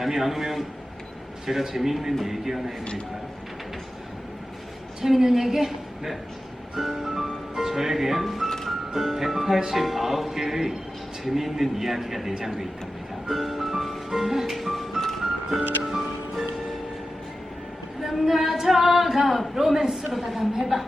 잠이 안 오면 제가 재미있는 얘기 하나 해드릴까요? 재밌는 얘기? 네. 저에겐 189개의 재미있는 이야기가 내장돼 있답니다. 그럼 나 저거 로맨스로다가 한번 해봐.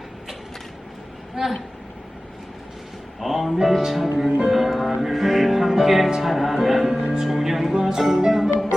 어, 어느 작은 마을 함께 자라난 소년과 소녀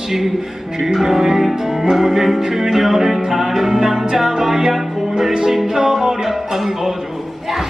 없이 그녀의 부모는 그녀를 다른 남자와 약혼을 시켜버렸던 거죠 야,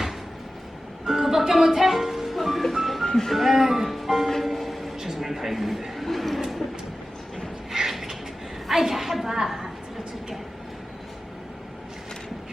그밖에 못해? 최선을 다했는데 아이 해봐. 들어줄게.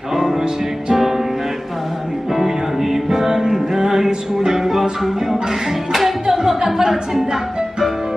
결혼식 전날 밤 우연히 만난 소년과 소녀 이제 또 뭐가 벌어진다.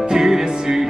드레스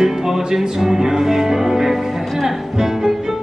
슬퍼진 소년이 고백해 응.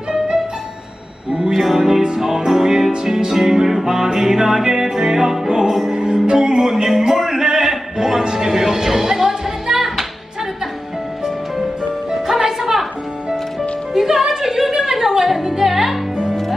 우연히 서로의 진심을 확인하게 되었고 부모님 몰래 도망치게 되었죠 아이고 잘했다. 잘했다. 가만 있어봐. 이거 아주 유명한 영화였는데. 에?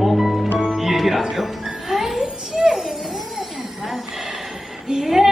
어? 이 얘기를 아세요? 알지. 예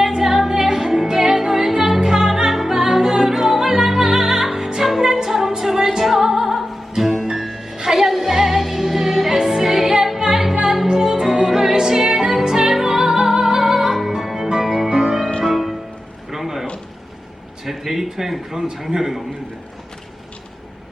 제 데이트엔 그런 장면은 없는데.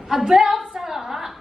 아 왜 없어요?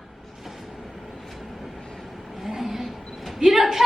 에이, 이렇게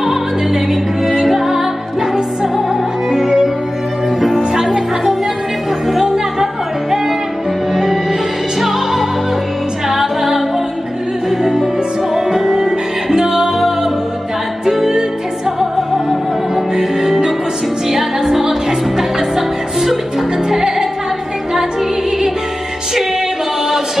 끝에 닿을 때까지 쉼 없이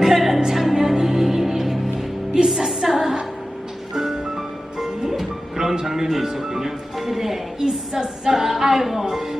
그래 그런 장면이 있었어 응? 그런 장면이 있었군요 그래 있었어 아이고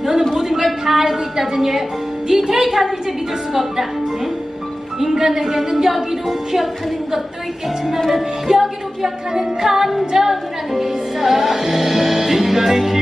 너는 모든 걸 다 알고 있다더니 네 데이터는 이제 믿을 수가 없다 응? 인간에게는 여기로 기억하는 것도 있겠지만 여기로 기억하는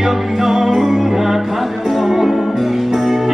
기억은 너무나 가벼워.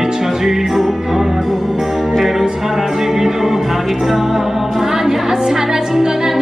잊혀지고 변하고 때론 사라지기도 하니까. 아니야 사라진 건 아니지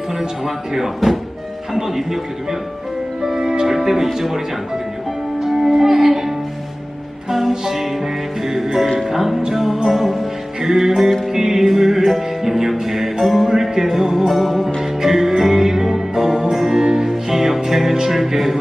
데이터는 정확해요. 한번 입력해두면 절대로 잊어버리지 않거든요. 당신의 그 감정 그 느낌을 입력해 둘게요. 그리고 기억해 줄게요.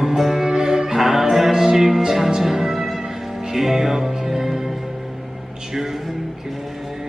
하나씩 찾아 기억해 줄게요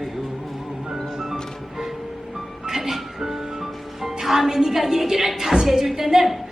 다음에 네가 얘기를 다시 해줄 때는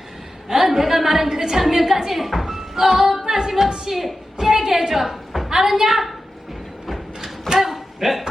어, 내가 말한 그 장면까지 꼭 빠짐없이 얘기해줘. 알았냐? 아유, 네